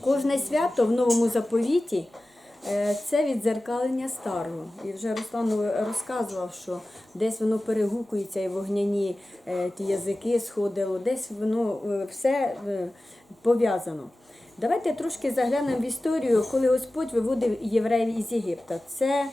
Кожне свято в новому заповіті е, це відзеркалення старого. І вже Руслан розказував, що десь воно перегукується і вогняні е, ті язики сходило, десь воно е, все пов'язано. Давайте трошки заглянемо в історію, коли Господь виводив євреїв із Єгипта. Це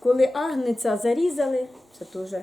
коли агнеця зарізали, це теж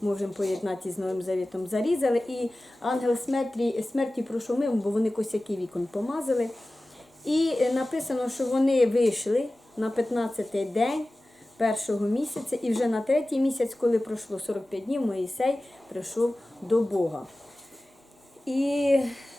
можемо поєднати з Новим Завітом, зарізали, і ангел смерті, смерті пройшов мимо, бо вони косяки вікон помазали. І е, написано, що вони вийшли на 15-й день першого місяця, і вже на третій місяць, коли пройшло 45 днів, Моїсей прийшов до Бога. І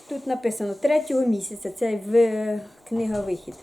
тут написано третього місяця, це в е, книга Вихід.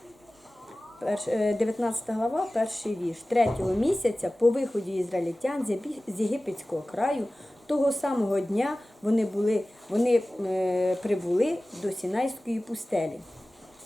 Перш- е, 19 глава, перший вірш. Третього місяця по виході ізраїльтян з єгипетського краю, того самого дня вони, були, вони е, прибули до Сінайської пустелі.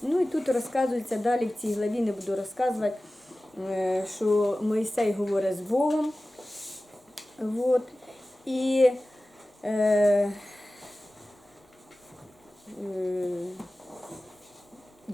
Ну і тут розказується далі в цій главі, не буду розказувати, е, що Моїсей говорить з Богом. Вот. І е,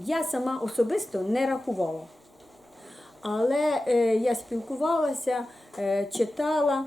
я сама особисто не рахувала. Але е, я спілкувалася, е, читала.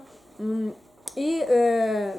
І е,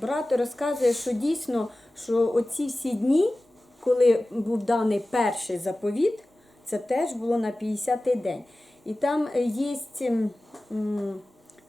брат розказує, що дійсно, що оці всі дні, коли був даний перший заповіт, це теж було на 50-й день. І там є,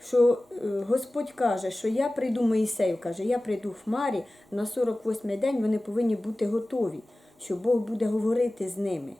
що е, Господь каже, що я прийду Моїсею, каже, я прийду в Хмарі на 48-й день, вони повинні бути готові, що Бог буде говорити з ними.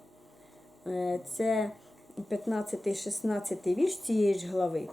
Е, Це 15-16 вірш цієї ж глави.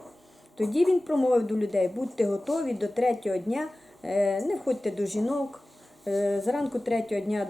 Тоді він промовив до людей: будьте готові до третього дня, е, не входьте до жінок. Е, Зранку третього дня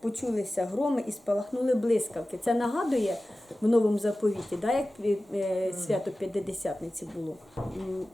почулися громи і спалахнули блискавки. Це нагадує в новому заповіті, да, як свято П'ятидесятниці було.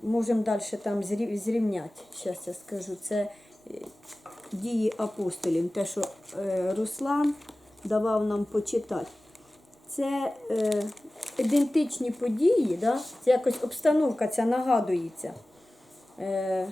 Можемо далі там зрівняти. Зараз я скажу. Це дії апостолів, те, що е, Руслан давав нам почитати. Це е, ідентичні події, да? це якось обстановка ця нагадується. Е,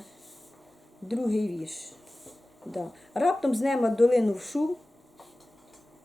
другий вірш. Да. Раптом з неба долинув шум,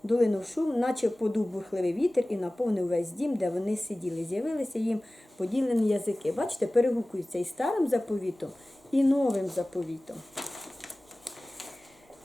долинув шум, наче подув бурхливий вітер і наповнив весь дім, де вони сиділи. З'явилися їм поділені язики. Бачите, перегукуються і старим заповітом, і новим заповітом.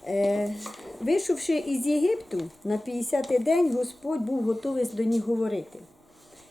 Е, вийшовши із Єгипту на 50-й день, Господь був готовий до них говорити.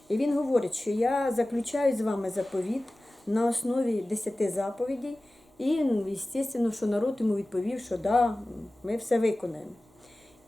І він говорить, що я заключаю з вами заповіт на основі 10 заповідей. І, ну, звісно, що народ йому відповів, що да, ми все виконаємо.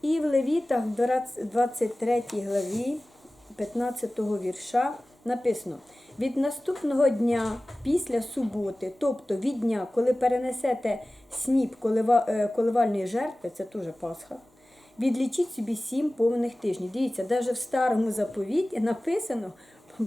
І в Левітах, в 23 главі 15 вірша написано: від наступного дня після суботи, тобто від дня, коли перенесете сніп е, коливальної жертви, це теж Пасха, відлічіть собі сім повних тижнів. Дивіться, навіть в старому заповіті написано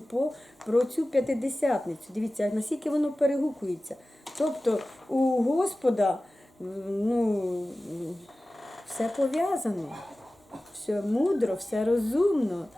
по, про цю п'ятидесятницю. Дивіться, наскільки воно перегукується. Тобто у Господа ну, все пов'язано, все мудро, все розумно.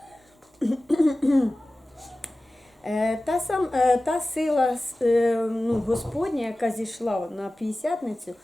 Е, Та, сам, е, та сила е, ну, Господня, яка зійшла на п'ятдесятницю,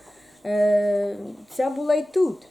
ця була і тут.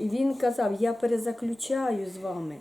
І він казав, я перезаключаю з вами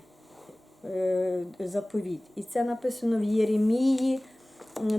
заповідь. І це написано в Єремії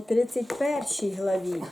31 главі,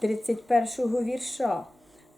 31 вірша.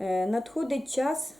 Надходить час,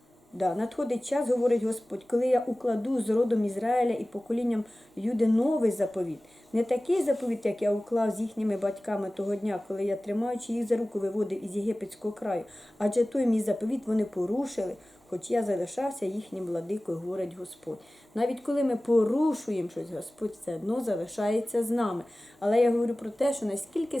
да, надходить час, говорить Господь, коли я укладу з родом Ізраїля і поколінням Юди новий заповіт. Не такий заповіт, як я уклав з їхніми батьками того дня, коли я, тримаючи їх за руку, виводив із єгипетського краю. Адже той мій заповіт вони порушили, хоч я залишався їхнім владикою, говорить Господь. Навіть коли ми порушуємо щось, Господь все одно залишається з нами. Але я говорю про те, що наскільки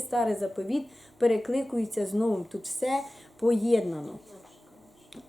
старий заповіт перекликується з новим. Тут все поєднано.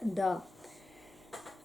Да.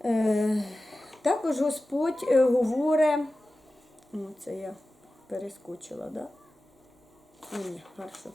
Е, також Господь е, говорить, ну, це я перескочила, да? Ні, хорошо.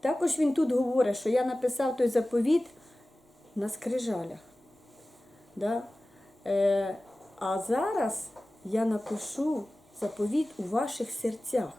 Також він тут говорить, що я написав той заповіт на скрижалях. Да? Е, а зараз я напишу заповіт у ваших серцях.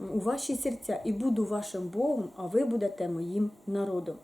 У ваші серця і буду вашим Богом, а ви будете моїм народом.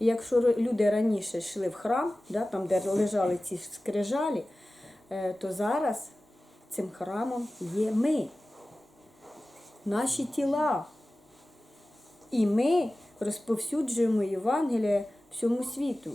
Якщо люди раніше йшли в храм, да, там, де лежали ці скрижалі, е, то зараз цим храмом є ми, наші тіла. І ми розповсюджуємо Євангеліє всьому світу.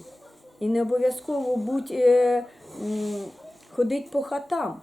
І не обов'язково будь, е, м, ходить по хатам.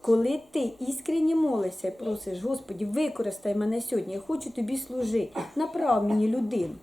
Коли ти іскренні молишся і просиш, Господі, використай мене сьогодні, я хочу тобі служити, направ мені людину.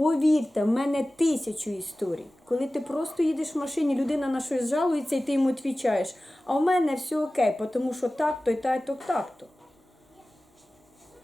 Повірте, в мене тисячу історій. Коли ти просто їдеш в машині, людина на щось жалується, і ти йому відповідаєш, а в мене все окей, тому що так-то і так-то, так-то.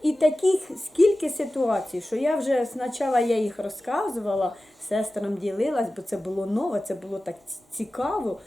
І таких скільки ситуацій, що я вже спочатку я їх розказувала, сестрам ділилась, бо це було нове, це було так цікаво,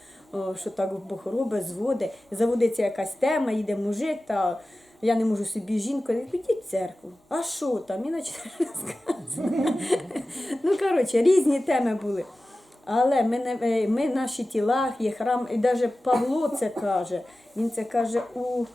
що так Бог робить, зводить. Заводиться якась тема, йде мужик, та я не можу собі жінку, я кажу, «Ідіть в церкву. А що там? І починаю розказувати. Ну, коротше, різні теми були. Але ми, не, е, ми наші тілах є храм, і навіть Павло це каже. Він це каже у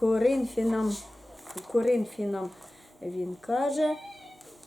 Коринфянам, у Коринфянам він каже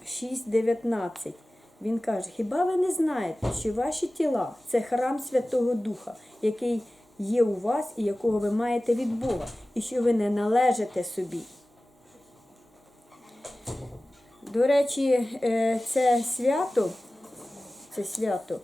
6.19. Він каже, хіба ви не знаєте, що ваші тіла це храм Святого Духа, який є у вас і якого ви маєте від Бога, і що ви не належите собі. До речі, е, це свято, це свято,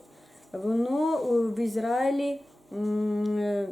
воно в Ізраїлі е,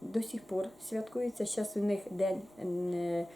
до сих пор святкується. Зараз у них день е,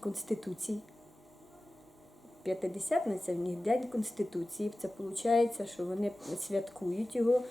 Конституції. П'ятидесятниця в них День Конституції. Це виходить, що вони святкують його.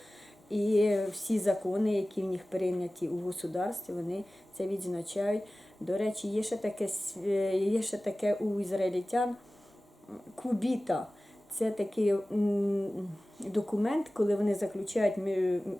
І всі закони, які в них прийняті у государстві, вони це відзначають. До речі, є ще таке, е, є ще таке у ізраїльтян кубіта. Це такий документ, коли вони заключають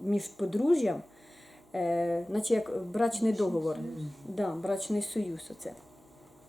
між подружжям, е, наче як брачний договор, да, брачний союз. Оце.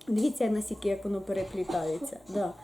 Дивіться, наскільки як воно переплітається. Да.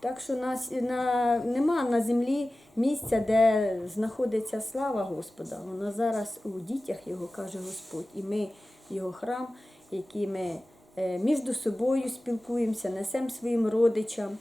Так що на, с- на, нема на землі місця, де знаходиться слава Господа. Вона зараз у дітях його каже Господь. І ми його храм, який ми е, між собою спілкуємося, несемо своїм родичам,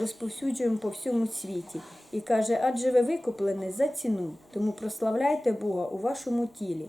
розповсюджуємо по всьому світі. І каже, адже ви викуплені за ціну, тому прославляйте Бога у вашому тілі,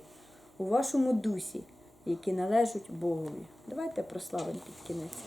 у вашому дусі, які належать Богові. Давайте прославимо під кінець.